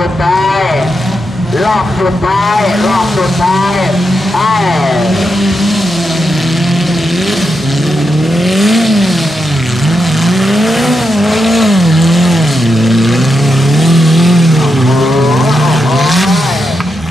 สุดท้ายรอบสุดท้ายรอบสุดท้ายไอ้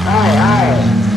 ไอ้ไอ้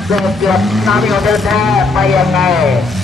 เจ็บเจ็บน้ำที่เขาเดินแท้ไปยังไง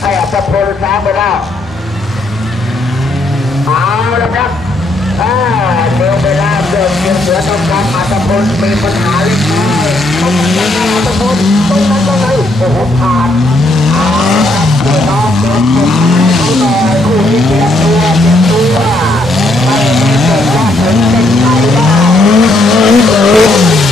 ไอ้อัตพลซ้ำไปแล้ว เอาละครับอ่าเดี๋ยวเวลาเดินเกียงเสือต้องกาตพลมีปัญหาเล็กน้อยต้องการอัตพลตรงนั้นตรงไหนโอ้โหผ่านอาเดี๋ยวน้องเดินตัวเขาหน่อยคู่นี้เกียงตัวเกียงตัวไม่เกิดว่าถึงเส้นชัยได้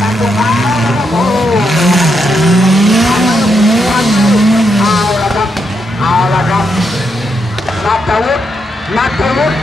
ตั้งตรงนั้นโอ้าละครับ เอาละครับ นัทวุฒินัทวุฒิ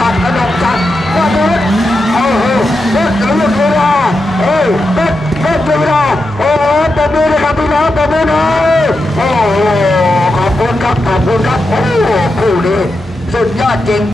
กับกระดกจักรนัทวุฒิโอ้โหเบ็ดหลุดเวลาเอ้ยเบ็ดเบ็ดเวลาโอ้โหตบมือเลยครับพี่น้องตบมือหน่อยโอ้โหขอบคุณครับขอบคุณครับโอ้โหคู่นี้สุดยอดจริง